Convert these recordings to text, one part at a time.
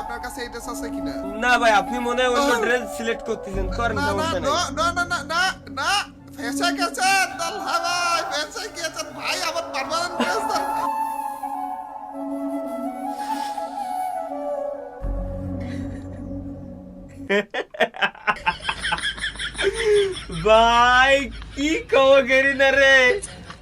আপনার কাছে এই ড্রেস আছে কিনা? না ভাই আপনি মনে হয় অন্য ড্রেস সিলেক্ট করতেছেন করেন না না সমস্যা নেই না না না না না ফেসে গেছেন তালহা ভাই ফেসে গেছেন ভাই আমার পার্মানেন্ট ড্রেস ভাই কি কমগেরি না রে?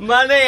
মানে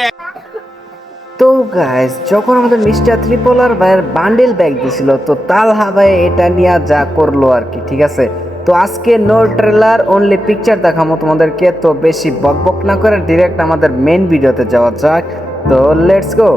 তো গাইস যখন আমাদের মিস্টার ত্রিপোলার ভাইয়ের বান্ডেল ব্যাগ দিছিল তো তালহা ভাই এটা নিয়ে যা করল আর কি ঠিক আছে? তো আজকে নো ট্রেলার অনলি পিকচার দেখাবো তোমাদেরকে তো বেশি বকবক না করে ডিরেক্ট আমাদের মেন ভিডিওতে যাওয়া যাক। তো লেটস গো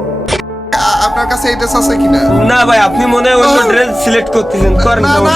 আপনার কাছে এই ড্রেস আছে কিনা? না ভাই আপনি মনে হয় অন্য ড্রেস সিলেক্ট করতেছেন করেন না না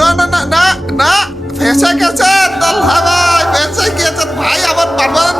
না না না না না ফেসে গেছেন তালহা ভাই ফেসে গেছেন ভাই আমার পার্মানেন্ট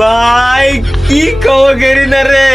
ভাই, কি কমগেরি না রে?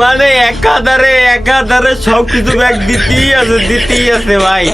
মানে একাধারে একাধারে সব কিছু ব্যাগ দিতেই আছে দিতেই আছে ভাই।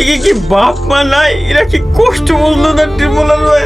একে কি বাপ মা নাই? এরা কি কষ্ট বলল না ট্রিপলার ভাই?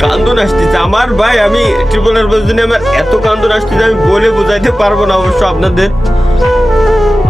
কান্দন আসতেছে। আমার ভাই, আমি ট্রিপলার জন্য আমার এত কান্দন আসতেছে, আমি বলে বোঝাইতে পারব না অবশ্য আপনাদের।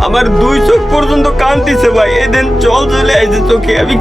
আমার দুই চোখ পর্যন্ত কান্দিছে ভাই। এদিন জল চলে আসছে চোখে। আমি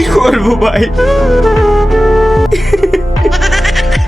কি ভাই?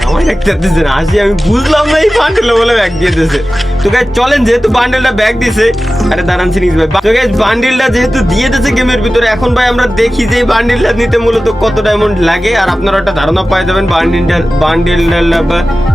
আমার একটা দিছে না, আসি, আমি বুঝলাম না এই বান্ডেলটা বলে ব্যাগ দিয়ে দিয়েছে তো গাইজ চলেন, যেহেতু বান্ডেলটা ব্যাগ দিছে, আরে দাঁড়ান সিনিস ভাই? তো গাইজ বান্ডেলটা যেহেতু দিয়ে দিয়েছে গেমের ভিতরে, এখন ভাই আমরা দেখি যে বান্ডেলটা নিতে মূলত কত ডায়মন্ড লাগে, আর আপনারা একটা ধারণা পাই যাবেন বান্ডেলটা বান্ডেলটা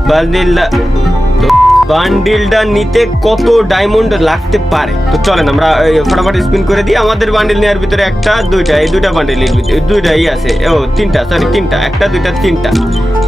বান্ডেলটা বান্ডিলটা নিতে কত ডায়মন্ড লাগতে পারে? তো চলেন আমরা ফটাফট স্পিন করে দিই। আমাদের বান্ডিল নেওয়ার ভিতরে একটা, দুইটা, এই দুইটা দুইটাই আছে। ও, তিনটা সরি তিনটা, একটা, দুইটা, তিনটা।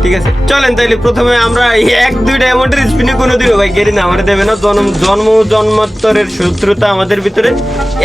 ঠিক আছে? চলেন তাইলে প্রথমে আমরা এক, দুই ডায়মন্ডের স্পিনে কোনো ভাই না আমার দেবে না। জন্ম জন্ম জন্মান্তরের শত্রুতা আমাদের ভিতরে।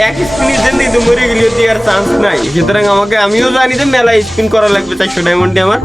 এক স্পিনের মরে গেলে আর চান্স নাই। সুতরাং আমাকে, আমিও জানি যে মেলা স্পিন করা লাগবে চারশো ডায়মন্ড আমার।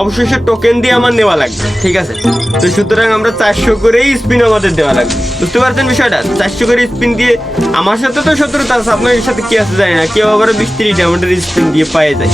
অবশ্যই সে টোকেন দিয়ে আমার নেওয়া লাগবে, ঠিক আছে? তো সুতরাং আমরা চারশো করেই স্পিন আমাদের দেওয়া লাগবে। বুঝতে পারছেন বিষয়টা? চারশো করে স্পিন দিয়ে আমার সাথে তো শত্রুতা আছে আপনার সাথে কি আছে যায় না। কেউ আবার বিশ ত্রিশ ডায়মন্ডের স্পিন দিয়ে পায়ে যায়।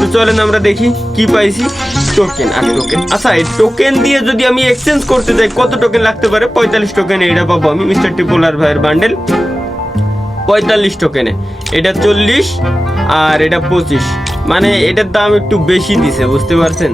তো চলেন আমরা দেখি কি পাইছি। টোকেন আর টোকেন আচ্ছা এই টোকেন দিয়ে যদি আমি এক্সচেঞ্জ করতে যাই, কত টোকেন লাগতে পারে? পঁয়তাল্লিশ টোকেন এটা পাবো আমি মিস্টার টিপোলার ভাইয়ের বান্ডেল পঁয়তাল্লিশ টোকেনে এটা চল্লিশ, আর এটা পঁচিশ। মানে এটার দাম একটু বেশি দিছে বুঝতে পারছেন?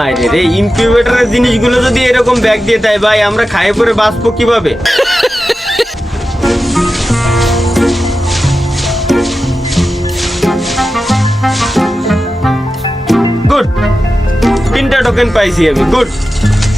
আরে রে ইনকিউবেটরের জিনিসগুলো যদি এরকম ব্যাগ দিয়ে দেয় ভাই আমরা খাই পরে বাঁচবো কীভাবে? গুড তিনটা টোকেন পাইছি আমি গুড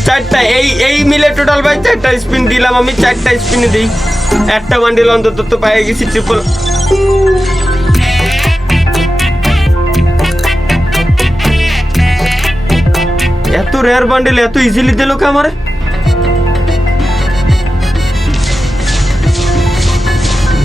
চারটা এই এই মিলে টোটাল ভাই চারটা স্পিন দিলাম আমি চারটা স্পিনে দিই। একটা বান্ডিল অন্তত তো পাই গেছি ট্রিপল রেয়ার বান্ডেল এত ইজিলি দিল কে আমারে?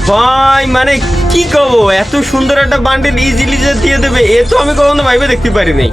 ভাই মানে কি কব? এত সুন্দর একটা বান্ডেল ইজিলি যে দিয়ে দেবে, এ তো আমি কখনো ভাইবে দেখতে পারি নাই।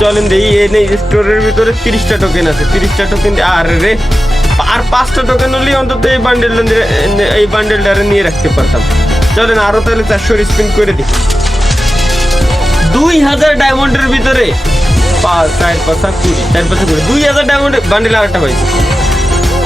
চলেন দেই এই নেই স্টোরের ভিতরে তিরিশটা টোকেন আছে। তিরিশটা টোকেন আর রে, আর পাঁচটা টোকেন হলেই অন্তত এই বান্ডেলটা এই বান্ডেলটা নিয়ে রাখতে পারতাম। চলেন, আরও তাহলে চারশো স্পিন করে দিই। দুই হাজার ডায়মন্ডের ভিতরে পাঁচ, চার পাঁচ চার, পাঁচ, কুড়ি। দুই হাজার ডায়মন্ড বান্ডেল আরেকটা পাইছি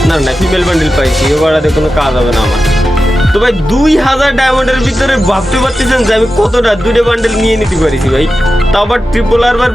না না ফিমেল বান্ডেল পাইছি। এবারে কোনো কাজ হবে না আমার। তো ভাই, দুই হাজার ডায়মন্ডের ভিতরে ভাবতে পারতেছেন যে আমি কতটা দুটো বান্ডেল নিয়ে নিতে পারিছি ভাই? তাও আবার ট্রিপল আরবার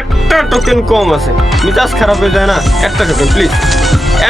একটা টোকেন কম আছে। মিজাজ খারাপ হয়ে যায় না? একটা টোকেন প্লিজ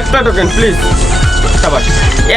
একটা টোকেন প্লিজ সবার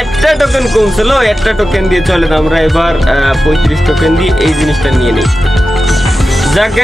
একটা টোকেন কম ছিল, একটা টোকেন দিয়ে চলে না আমরা এবার পঁয়ত্রিশ টোকেন দিয়ে এই জিনিসটা নিয়ে নিই। যাক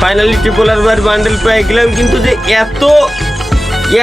ফাইনালি ট্রিপল আরবার বান্ডেল পেয়ে গেলাম। কিন্তু যে এত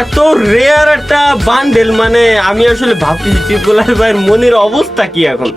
এত রেয়ার একটা বান্ডেল মানে আমি আসলে ভাবতেছি ট্রিপল আরবার মনের অবস্থা কি এখন?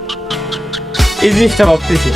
এই জিনিসটা ভাবতেছি।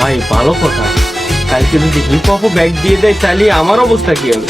ভাই, ভালো কথা। কালকে যদি হিপ হপ ব্যাগ দিয়ে দেয়, তাহলে আমার অবস্থা কি হবে?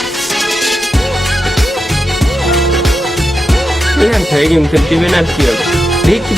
গেম খেলতে আর কি দেখি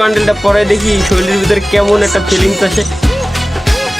বান্ডেলটা পরে দেখি শরীরের ভিতরে কেমন একটা ফিলিংস আসে।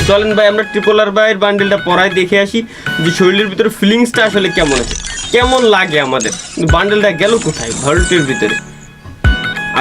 চলেন ভাই আমরা ট্রিপল আর বাইয়ের বান্ডেলটা পরায় দেখে আসি যে শরীরের ভিতরে ফিলিংসটা আসলে কেমন আছে। কেমন লাগে আমাদের? বান্ডেলটা গেল কোথায়? ভল্টের ভিতরে।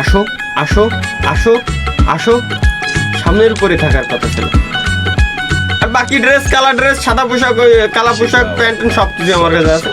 আসো আসো আসো আসো। সামনের উপরে থাকার কথা ছিল। আর বাকি ড্রেস কালা ড্রেস সাদা পোশাক কালা পোশাক প্যান্ট সব কিছু আমার কাছে আছে।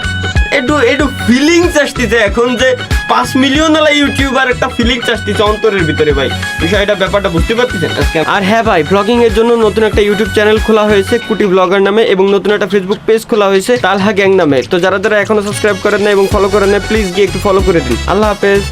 একটু একটু ফিলিংস আসতেছে এখন যে পাঁচ মিলিয়ন ওলা ইউটিউবার একটা ফিলিংস আসতেছে অন্তরের ভিতরে ভাই। বিষয়টা, ব্যাপারটা বুঝতে পারতেছেন? আর হ্যাঁ ভাই ব্লগিং এর জন্য নতুন একটা ইউটিউব চ্যানেল খোলা হয়েছে, কুটি ব্লগার নামে, এবং নতুন একটা ফেসবুক পেজ খোলা হয়েছে, তালহা গ্যাং নামে। তো যারা যারা এখনও সাবস্ক্রাইব করেন না এবং ফলো করেন না প্লিজ গিয়ে একটু ফলো করে দিন। আল্লাহ হাফেজ।